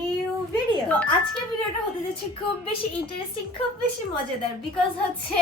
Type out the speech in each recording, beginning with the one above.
new video. তো আজকের ভিডিওটা হতে খুব বেশি ইন্টারেস্টিং খুব বেশি মজাদার বিকজ হচ্ছে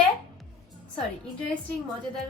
সরি ইন্টারেস্টিং মজাদার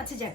আচ্ছা যাক।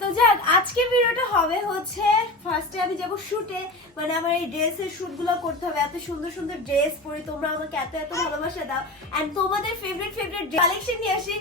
তো যাক, আজকের ভিডিওটা হবে হচ্ছে ফার্স্টে আমি যাব শুটে মানে আমার এই ড্রেসের শুটগুলো করতে হবে। এত সুন্দর সুন্দর ড্রেস পরে তোমরা আমাকে এত এত ভালোবাসা দাও। এন্ড তোমাদের ফেভারিট ফেভারিট কালেকশন নিয়ে আসি।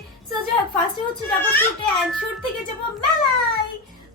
যাক ফার্স্টে হচ্ছে যাব শুটে এন্ড শুট থেকে যাব মেলায়।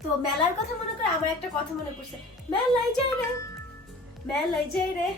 তো মেলার কথা মনে করে আমার একটা কথা মনে পড়ছে। মেলায় যাই রে, মেলায় যাই রে,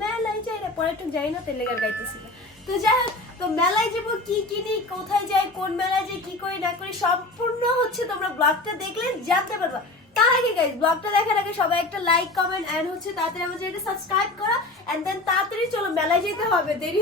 মেলায় যাই রে। পরে একটু যাই না তেলে গান গাইতেছিল তো যাই হোক, তো মেলায় যাব, কি কিনি, কোথায় যাই, কোন মেলায় যাই, কি করি, না করি, সম্পূর্ণ হচ্ছে তোমরা ব্লগটা দেখলে জানতে পারবা। তার আগে গাইজ ব্লগটা দেখার আগে সবাই একটা লাইক কমেন্ট অ্যান্ড হচ্ছে আমার চ্যানেলটা সাবস্ক্রাইব করা তাড়াতাড়ি চলো, মেলায় যেতে হবে। দেরি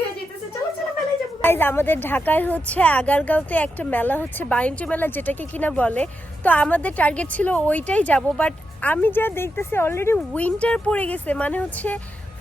আমাদের ঢাকায় হচ্ছে আগারগাঁওতে একটা মেলা হচ্ছে, বাণিজ্য মেলা, যেটাকে কিনা বলে। তো আমাদের টার্গেট ছিল ওইটাই যাব বাট আমি যা দেখতেছি অলরেডি উইন্টার পড়ে গেছে মানে হচ্ছে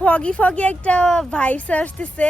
ফগি ফগি একটা ভাইবস আসতেছে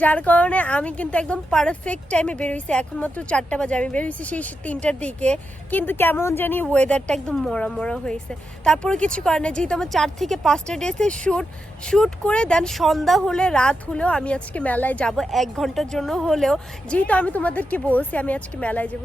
যার কারণে আমি কিন্তু একদম পারফেক্ট টাইমে বেরোইছি এখন মাত্র চারটা বাজে আমি বেরোইছি সেই তিনটার দিকে। কিন্তু কেমন জানি ওয়েদারটা একদম মরা মরা হয়েছে। তারপরে কিছু করে না যেহেতু আমার চার থেকে পাঁচটা ড্রেসে শ্যুট শ্যুট করে দেন সন্ধ্যা হলে রাত হলেও আমি আজকে মেলায় যাব। এক ঘণ্টার জন্য হলেও যেহেতু আমি তোমাদেরকে বলছি আমি আজকে মেলায় যাব।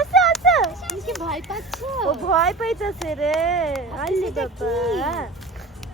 আচ্ছা আচ্ছা। ভয় পাচ্ছ? ভয় পাইতেছে রে। আইলি সেটা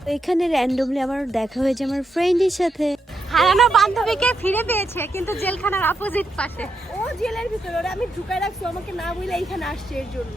এখানে র্যান্ডমলি আমার দেখা হয়েছে আমার ফ্রেন্ডের সাথে। হারানো বান্ধবীকে ফিরে পেয়েছে কিন্তু জেলখানার অপোজিট পাশে। ও জেলের ভিতরে ওরা আমি ঢুকাই রাখছি আমাকে না বলে এখানে আসছে এর জন্য।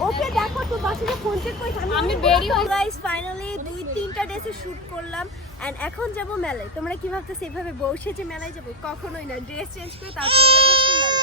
ওকে দেখো তো বাসে ফোন চেক করে আমি বেরিয়ে হই- গাইস ফাইনালি দুই তিনটা ড্রেসে শুট করলাম এন্ড এখন যাব মেলায়। তোমরা কি ভাবতেছো এভাবে বসে যে মেলায় যাব? কখনোই না ড্রেস চেঞ্জ করে তারপরে যাব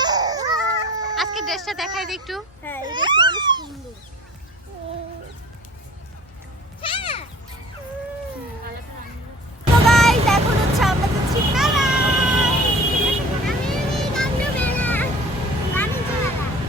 আজকে ড্রেসটা দেখাই দিই একটু। হ্যাঁ এই ড্রেসটা অনেক সুন্দর।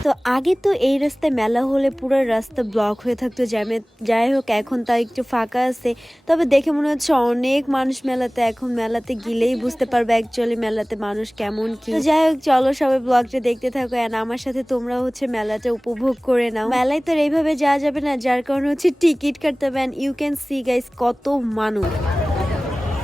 তো আগে তো এই রাস্তায় মেলা হলে পুরো রাস্তা ব্লক হয়ে থাকতো, জ্যামে যাই হোক, এখন তা একটু ফাঁকা আছে। তবে দেখে মনে হচ্ছে অনেক মানুষ মেলাতে, এখন মেলাতে গেলেই বুঝতে পারবে অ্যাকচুয়ালি মেলাতে মানুষ কেমন কি। যাই হোক, চলো সবাই ব্লগটা দেখতে থাকো আর আমার সাথে তোমরা হচ্ছে মেলাটা উপভোগ করে নাও। মেলায় তো এইভাবে যাওয়া যাবে না, যার কারণে হচ্ছে টিকিট কাটতে হবে and you can see guys কত মানুষ।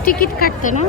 টিকিট কাটতে না?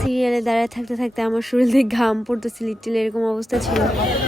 সিরিয়ালে দাঁড়ায় থাকতে থাকতে আমার শরীর ঘাম পড়তেছে লিটিল এরকম অবস্থা ছিল।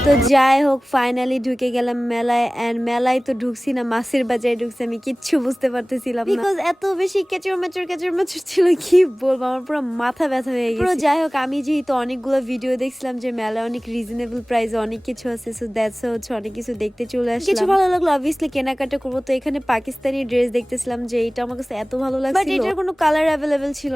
তো যাই হোক ফাইনালি ঢুকে গেলাম মেলায় এন্ড মেলায় তো ঢুকছি না মাছের বাজারে ঢুকছি আমি কিচ্ছু বুঝতে পারতেছিলাম বিকজ এত বেশি কেচর মেচর কেচর মেচর ছিল কি বলব? আমার পুরো মাথা ব্যথা হয়ে গেছে। যাই হোক আমি যেহেতু অনেকগুলো ভিডিও দেখছিলাম যে মেলায় অনেক রিজনেবল প্রাইস অনেক কিছু আছে সো দ্যাটস হচ্ছে অনেক কিছু দেখতে চলে আসলাম। কিছু ভালো লাগল অবভিয়াসলি কেনাকাটা করব তো এখানে পাকিস্তানি ড্রেস দেখতেছিলাম যে এটা আমার কাছে এত ভালো লাগছে বাট এটার কোনো কালার অ্যাভেলেবেল ছিল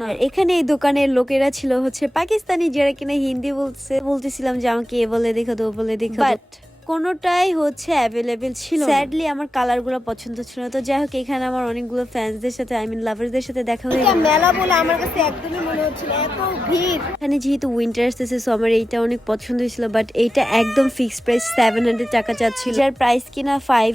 না। এখানে এই দোকানের লোকেরা ছিল হচ্ছে পাকিস্তানি যারা কিনা হিন্দি বলছে বলতেছিলাম যে আমাকে এ বলে দেখো তো বলে দেখো। বাট কোনোটাই হচ্ছে অ্যাভেলেবেল ছিল স্যাডলি আমার কালারগুলো পছন্দ ছিল তো যাই হোক এখানে আমার অনেকগুলো ফ্যান্সদের সাথে আই মিন লাভারদের সাথে দেখা হয়ে গেল। মেলা বলে আমার কাছে একদমই মনে হচ্ছিল এত ভিড়। এখানে যেহেতু উইন্টার আসতেছে সো আমার এইটা অনেক পছন্দ হয়েছিল বাট এইটা একদম ফিক্সড প্রাইস সেভেন হান্ড্রেড টাকা চাচ্ছিল। যার প্রাইস কিনা ফাইভ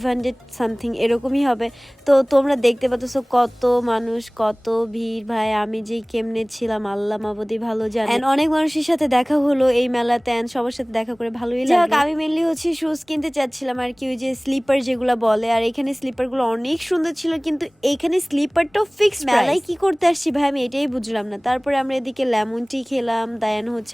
হান্ড্রেড সামথিং এরকমই হবে। তো তোমরা দেখতে পাচ্ছ কত মানুষ কত ভিড়। ভাই আমি যে কেমনে ছিলাম আল্লাহ মাবদি ভালো জানে। অনেক মানুষের সাথে দেখা হলো এই মেলাতে সবার সাথে দেখা করে ভালোই লাগল। আমি মেনলি হচ্ছে শুজ কিনতে চাচ্ছিলাম আর কি ওই যে স্লিপার যেগুলো বলে আর এখানে স্লিপারগুলো অনেক সুন্দর ছিল কিন্তু এইখানে স্লিপারটাও ফিক্স মেলায় কি করতে আসছি ভাই আমি এটাই বুঝলাম না। তারপরে আমরা এদিকে লেমন টি খেলাম দেন হচ্ছে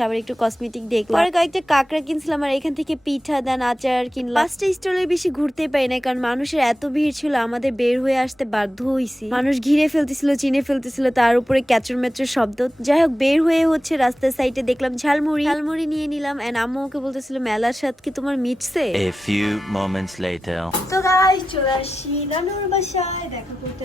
আবার একটু কসমেটিক দেখলাম পরে কয়েকটা কাঁকড়া কিনছিলাম আর এখান থেকে পিঠা দেন আচার কিনলাম। পাঁচটা স্টলের বেশি ঘুরতে পাই না কারণ মানুষের এত ভিড় ছিল আমাদের বের হয়ে আসতে বাধ্য হইছি। মানুষ ঘিরে ফেলতেছিল চিনে ফেলতেছিল তার উপরে ক্যাচর ম্যাচর শব্দ। যাই হোক বের হয়ে হচ্ছে রাস্তার সাইডে দেখলাম ঝালমুড়ি। ঝালমুড়ি নিয়ে নিলাম এন্ড আম্মু ওকে বলতেছিল মেলার সাথে কি তোমার মিটছে? A few moments later. তো গাইস চলে আসি নানুর বাসায় দেখা করতে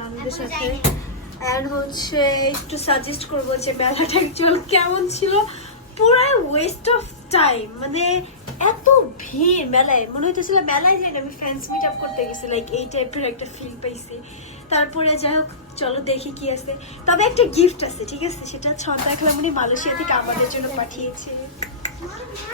নানুদের সাথে এন্ড হচ্ছে একটু সাজেস্ট করব যে মেলাটা অ্যাকচুয়াল কেমন ছিল। পুরাই ওয়েস্ট অফ টাইম মানে এত ভিড় মেলায়। মনে হইতেছিল মেলায় যাই না আমি ফ্রেন্ডস মিট আপ করতে গেছি লাইক এই টাইপের একটা ফিল পাইছি। তারপরে যাই হোক চলো দেখি কি আছে। তবে একটা গিফট আছে ঠিক আছে? সেটা ছন্দা খেলামনি মালয়েশিয়া থেকে আমাদের জন্য পাঠিয়েছে।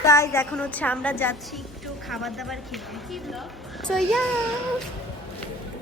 তাই এখন হচ্ছে আমরা যাচ্ছি একটু খাবার দাবার খেতে.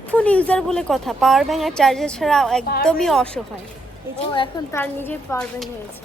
ফোন ইউজার বলে কথা পাওয়ার ব্যাংক আর চার্জার ছাড়া একদমই অসহায় ও এখন তার নিজের পাওয়ার ব্যাংক হয়েছে।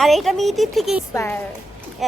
আর এটা আমি ইতির থেকে ইন্সপায়ার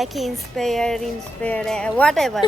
একই ইন্সপায়ার ইন্সপায়ার হোয়াট এভার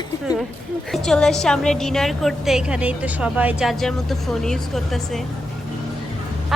চলে এসছে আমরা ডিনার করতে এখানেই তো সবাই যার যার মতো ফোন ইউজ করতেছে।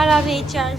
আর আমি এই চার্জ।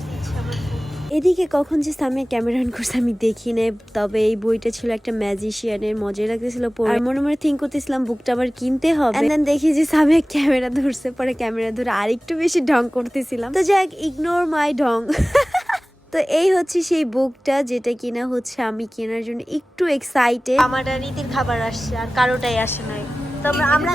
এদিকে কখন যে সামিয়া ক্যামেরা অন করছে আমি দেখি নাই তবে এই বইটা ছিল একটা ম্যাজিশিয়ানের মজাই লাগতেছিল পড়ে। আর মনে মনে থিঙ্ক করতেছিলাম বুকটা আবার কিনতে হবে। দেন দেখি যে সামিয়া ক্যামেরা ধরছে পরে ক্যামেরা ধরে আরেকটু বেশি ঢং করতেছিলাম। তো যাক ইগনোর মাই ঢং। তো এই হচ্ছে সেই বুকটা যেটা কিনা হচ্ছে আমি কেনার জন্য একটু এক্সাইটেড আমার আর রীতির খাবার আসছে আর কারোটাই আসে নাই। তো আমরা আমরা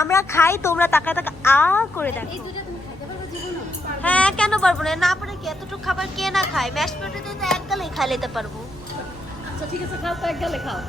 আমরা খাই তোমরা তাকা তাকা আ করে দেখো। হ্যাঁ কেন পারব না? না পারে কি এতটুকু খাবার কে না খায়? ম্যাশ পটেটো তো এক গালেই খাই নিতে পারব। আচ্ছা ঠিক আছে খাও তো এক গালে খাও।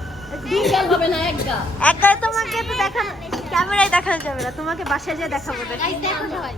দুই গাল হবে না এক গাল। এক গালে তোমাকে তো দেখানো ক্যামেরায় দেখানো যাবে না তোমাকে বাসায় যেয়ে দেখাবো না দেখো সবাই।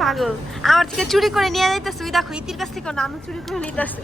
পাগল। আমার থেকে চুরি করে নিয়ে যাইতেছে ওই দেখো ইতির কাছ থেকে নানু চুরি করে নিতেছে।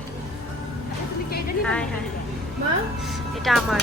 এটা আমার।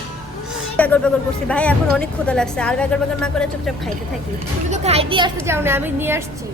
বেগর বেগর করছি। ভাই এখন অনেক ক্ষুধা লাগছে। আর বেগর বেগর না করে চুপচাপ খাইতে থাকি। তুমি তো খাইতে আসতে চাও না আমি নিয়ে আসছি।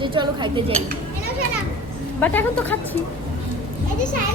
যে চলো খাইতে যাই। বাট এখন তো খাচ্ছি।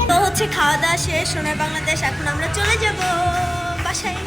তো হচ্ছে খাওয়া দাওয়া শেষ সোনার বাংলাদেশ। এখন আমরা চলে যাব বাসায়।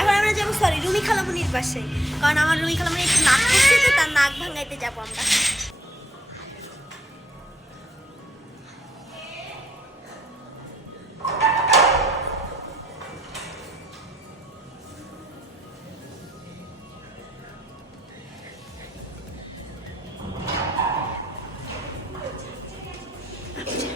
এখন আমরা যাব সরি রুমি খালামুনির বাসায়। কারণ আমার রুমি খালামুনি একটু নাক করছে তো তার নাক ভাঙাইতে যাব আমরা।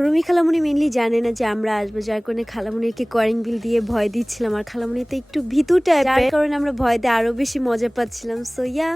রুমি খালামুনি মেনলি জানে না যে আমরা আসব, যার কারণে খালামুনিকে করিং বিল দিয়ে ভয় দিচ্ছিলাম। আর খালামুনি তো একটু ভীতু টাইপের যার কারণে আমরা ভয়তে আরও বেশি মজা পাচ্ছিলাম। সো ইয়া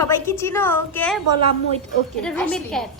সবাই কি চিনো ওকে? বল আম্মু ওকে। এটা রুমির ক্যাট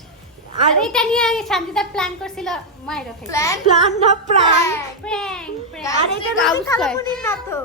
আর এটা নিয়ে আগে শান্তিদা প্ল্যান করছিল মায়ের প্ল্যান প্ল্যান না প্রাণ প্র্যাঙ্ক আর এটা রুমি খালামুনির না তো।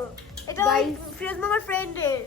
এটা ওই ফিরোজ মামার ফ্রেন্ডের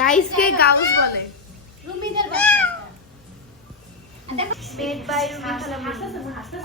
গাইস কে গাউস বলে? রুমিদের মেড বাই রুমি খালামুনি।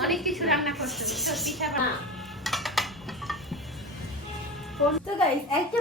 অনেক কিছু রান্না করছে তো পিঠা তো গাইস একটা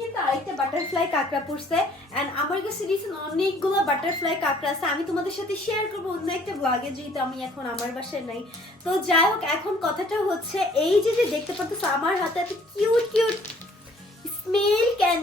কিন্তু আরেকটা বাটারফ্লাই কাঁকড়া পড়ছে এন্ড আমার কাছে অনেকগুলো বাটারফ্লাই কাঁকড়া আছে, আমি তোমাদের সাথে শেয়ার করব অন্য একটা ব্লগে যেহেতু আমি এখন আমার বাসায় নাই। তো যাই হোক, এখন কথাটা হচ্ছে, এই যে যে দেখতে পাচ্ছ আমার হাতে এত কিউট কিউট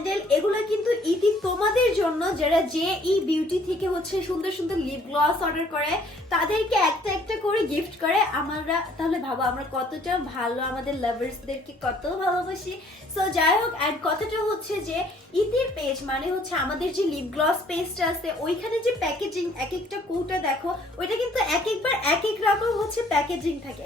স্মেল ক্যান্ডেল এগুলো কিন্তু ইতি তোমাদের জন্য যারা জে ই বিউটি থেকে হচ্ছে সুন্দর সুন্দর লিপ গ্লস অর্ডার করে, তাদেরকে একটা একটা করে গিফট করে। আমরা তাহলে ভাবো, আমরা কতটা ভালো, আমাদের লাভার্সদেরকে কত ভালোবাসি। সো যাই হোক অ্যান্ড কথাটা হচ্ছে যে, ইতির পেজ মানে হচ্ছে আমাদের যে লিপ গ্লস পেজটা আছে, ওইখানে যে প্যাকেজিং এক একটা কৌটা দেখো, ওইটা কিন্তু এক একবার এক এক রকম হচ্ছে প্যাকেজিং থাকে।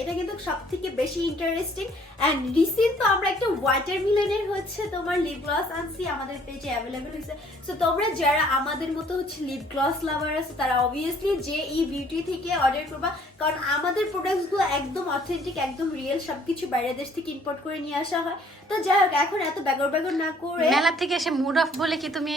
এটা কিন্তু সব থেকে বেশি ইন্টারেস্টিং অ্যান্ড রিসেন্ট তো আমরা একটা ওয়াটার মিলনের হচ্ছে তোমার লিপ গ্লস আনছি আমাদের পেজে অ্যাভেলেবেল হয়েছে। সো তোমরা যারা আমাদের মতো হচ্ছে লিপ গ্লস লাভার আছে তারা অবভিয়াসলি যে ই বিউটি থেকে অর্ডার করবা কারণ আমাদের প্রোডাক্টসগুলো একদম অথেন্টিক একদম রিয়েল সবকিছু বাইরের দেশ থেকে ইম্পোর্ট করে নিয়ে আসা হয়। তো যাই হোক এখন এত ব্যাগর ব্যাগর না করে মেলা থেকে এসে মুড অফ বলে কি তুমি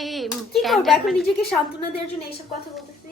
কি করব? এখন নিজেকে সান্ত্বনা দেওয়ার জন্য এইসব কথা বলতেছি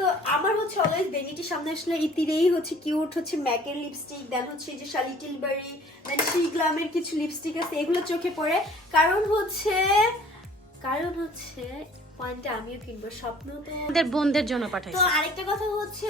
তো আমার হচ্ছে অলওয়েজ বেনিটির সামনে আসলে ইতিরেই হচ্ছে কিউট হচ্ছে ম্যাকের লিপস্টিক দেন হচ্ছে যে শালি টিলবারি দেন শ্রী গ্লামের কিছু লিপস্টিক আছে, এগুলো চোখে পড়ে। কারণ হচ্ছে কারণ হচ্ছে পয়েন্টটা আমিও কিনবো স্বপ্ন তো আমাদের বোনদের জন্য তো আরেকটা কথা হচ্ছে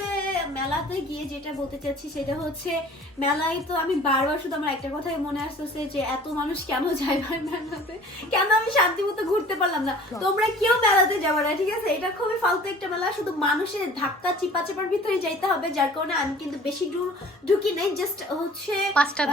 মেলাতে গিয়ে যেটা বলতে চাচ্ছি সেটা হচ্ছে মেলায় তো আমি বারবার শুধু আমার একটা কথাই মনে আসতেছে যে এত মানুষ কেন যায় ভাই মেলাতে? কেন আমি শান্তি মতো ঘুরতে পারলাম না? তোমরা কেউ মেলাতে যাবে না ঠিক আছে? এটা খুবই ফালতু একটা মেলা শুধু মানুষের ধাক্কা চিপা চাপার ভিতরে যাইতে হবে যার কারণে আমি কিন্তু বেশি দূর ঢুকি নাই জাস্ট হচ্ছে পাঁচটা।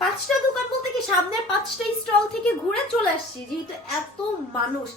পাঁচটা দোকান বলতে কি সামনের পাঁচটা স্টল থেকে ঘুরে চলে আসছি যেহেতু এত মানুষ।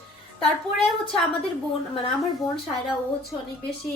তারপরে হচ্ছে আমাদের বোন মানে আমার বোন সায়রা, ও হচ্ছে অনেক বেশি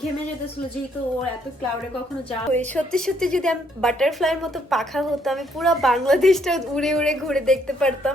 ঘেমে যেতেছিল যেহেতু ও এত ক্লাউডে কখনো যাওয়া সত্যি সত্যি যদি আমি বাটারফ্লাইয়ের মতো পাখা হতো আমি পুরো বাংলাদেশটা উড়ে উড়ে ঘুরে দেখতে পারতাম।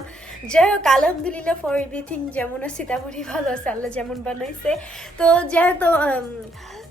যাই হোক, আলহামদুলিল্লাহ ফর এভরিথিং যেমন আছে তেমনই ভালো আছে, আল্লাহ যেমন বানাইছে। তো যেহেতু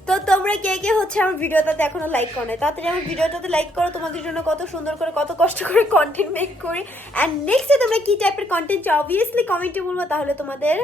তো তোমরা কে কে হচ্ছে আমার ভিডিওটাতে এখনও লাইক করো নাই তাড়াতাড়ি আমার ভিডিওটাতে লাইক করো তোমাদের জন্য কত সুন্দর করে কত কষ্ট করে কন্টেন্ট মেক করি। অ্যান্ড নেক্সটে তোমরা কি টাইপের কন্টেন্ট চাও? অবভিয়াসলি কমেন্টে বলব তাহলে তোমাদের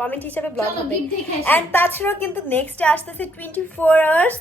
কমেন্ট হিসাবে ব্লগ হবে। অ্যান্ড তাছাড়াও কিন্তু নেক্সটে আসতেছে twenty four hours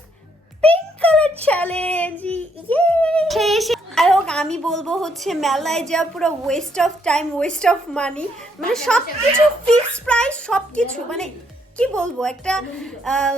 pink colour challenge যাই হোক আমি বলব হচ্ছে মেলায় যা পুরো waste of time waste of money মানে সব কিছু ফিক্সড প্রাইস সব কিছু মানে বলব একটা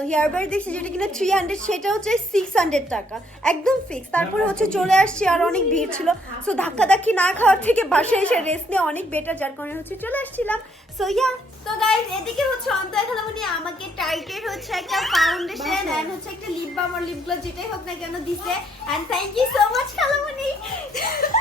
হেয়ারবার দেখছি যেটা কিনা থ্রি হান্ড্রেড সেটা হচ্ছে সিক্স হান্ড্রেড টাকা। একদম ফিক্স তারপরে হচ্ছে চলে আসছি আর অনেক ভিড় ছিল। সো ধাক্কা ধাক্কি না খাওয়ার থেকে বাসায় এসে রেস্ট নিয়ে অনেক বেটার যার কারণে হচ্ছে চলে আসছিলাম। সো ইয়া তো গাইস এদিকে হচ্ছে অন্তর খালামণি আমাকে টাইটের হচ্ছে একটা ফাউন্ডেশন এন্ড হচ্ছে একটা লিপ বাম আর লিপ গ্লো যেটাই হোক না কেন দিছে। And thank you so much খালামণি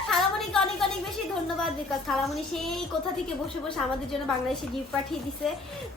খালামণিকে অনেক অনেক বেশি খালামণি সেই কোথা থেকে বসে বসে আমাদের জন্য বাংলাদেশে গিফট পাঠিয়ে দিছে।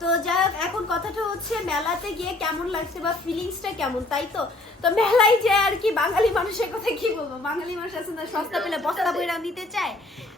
তো যাই হোক, এখন কথাটা হচ্ছে মেলাতে গিয়ে কেমন লাগছে বা ফিলিংসটা কেমন, তাই তো? তো মেলায় যে আর কি বাঙালি মানুষের কথা কি বলব? বাঙালি মানুষ আছে না, সস্তা পেলে বস্তা বইরা নিতে চায়।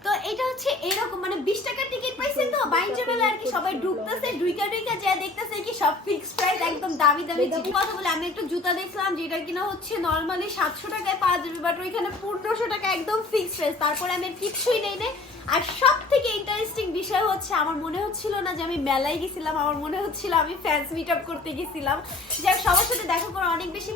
তো এটা হচ্ছে এরকম মানে বিশ টাকার টিকিট পাইছে তো? বাইঞ্জে মেলা আর কি সবাই ঢুকতেছে, ঢুইকা ঢুইকা যা দেখতেছে কি সব ফিক্স প্রাইস একদম দামি দামি। কথা বলে আমি একটা জুতা দেখলাম, যেটা কিনা হচ্ছে নর্মালি সাতশো টাকায় পাওয়া যাবে বাট ওইখানে পনেরোশো টাকা একদম ফিক্স প্রাইস তারপরে আমি আর কিচ্ছুই নেই নে আর সব থেকে ইন্টারেস্টিং বিষয় হচ্ছে আমার মনে হচ্ছিল না যে আমি মেলায় গেছিলাম আমার মনে হচ্ছিল আমি ফ্যান্স মিট আপ করতে গেছিলাম। যাক সবার সাথে দেখা করে অনেক বেশি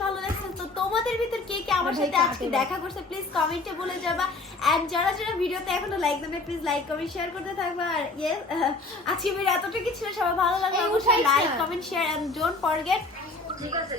ভালো লাগছে। তো তোমাদের ভিতর কে কে আমার সাথে আজকে দেখা করছে প্লিজ কমেন্টে বলে যাবা। এন্ড যারা যারা ভিডিওতে এখনও লাইক দেবে প্লিজ লাইক কমেন্ট শেয়ার করতে থাকবা। আর ইয়েস আজকে ভিডিও এতটুকু ছিল সবাই ভালো লাগল এই অবশ্যই like comment share and don't forget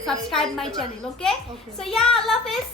subscribe my channel okay so ইয়া আল্লাহ হাফেজ।